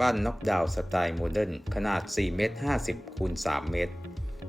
บ้านน็อกดาวน์สไตล์โมเดิร์นขนาด 4 เมตร 50 คูณ 3 เมตร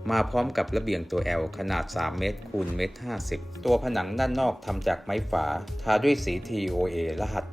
มาพร้อมกับระเบียงตัว L ขนาด 3 เมตร คูณเมตร 50 ตัวผนังด้านนอกทำจากไม้ฝา ทาด้วยสี TOA รหัส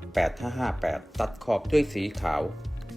8558 ตัดขอบด้วยสีขาว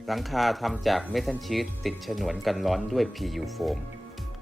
หลังคาทำจากเมทัลชีตติดฉนวนกันร้อนด้วย PU โฟม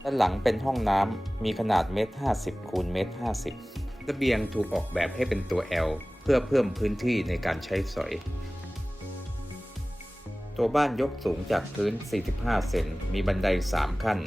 ด้านหลังเป็นห้องน้ำ มีขนาดเมตร 50 คูณเมตร 50 ระเบียงถูกออกแบบให้เป็นตัว L เพื่อเพิ่มพื้นที่ในการใช้สอย ตัวบ้านยกสูงจากพื้น 45 เซน มีบันได 3 ขั้น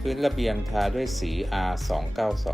พื้นระเบียงทาด้วยสี R292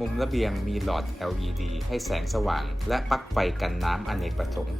มุมระเบียงมีหลอด LED ให้แสงสว่าง และปลั๊กไฟกันน้ำอเนกประสงค์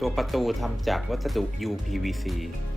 ตัวประตูทำจากวัสดุ UPVC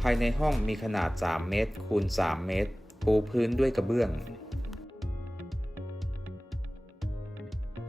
ภายในห้องมีขนาด 3 เมตร คูณ 3 เมตร ปูพื้นด้วยกระเบื้อง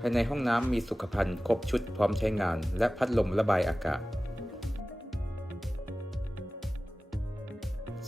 ภายในห้องน้ำมีสุขภัณฑ์ครบชุดพร้อมใช้งาน และพัดลมระบายอากาศ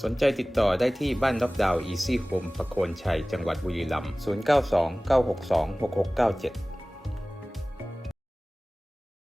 สนใจติดต่อได้ที่บ้านล็อบดาวอีซี่โฮมประโคนชัย จังหวัดบุรีรัมย์ 092 962 6697